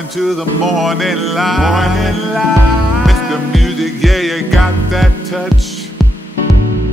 Going to the morning light. Morning light. Mr. Music, yeah, you got that touch.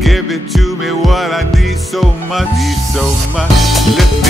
Give it to me, what I need so much. Need so much. Lift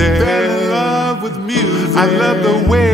music. Fell in love with music. I love the way